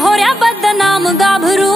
ਹੋ ਰਿਹਾ ਬਦਨਾਮ ਗਾਭਰੂ।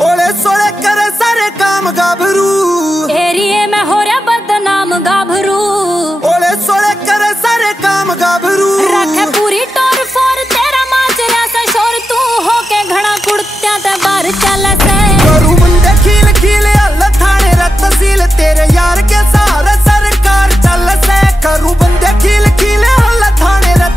ਓਲੇ ਸੋਲੇ ਕਰੇ ਸਾਰੇ ਕਾਮ ਗਾਭਰੂ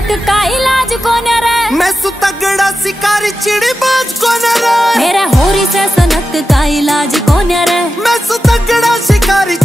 जट का इलाज कौन रे मैं सु तगड़ा शिकारी चिड़ीबाज कौन रे मेरा होरी से सनक का इलाज कौन रे मैं सु तगड़ा शिकारी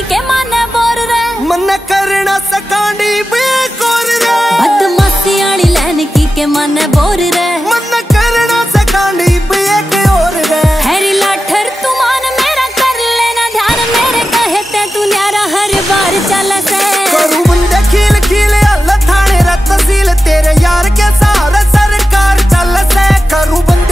aquí,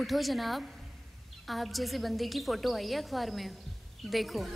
उठो जनाब। आप जैसे बंदे की फ़ोटो आई है अखबार में। देखो।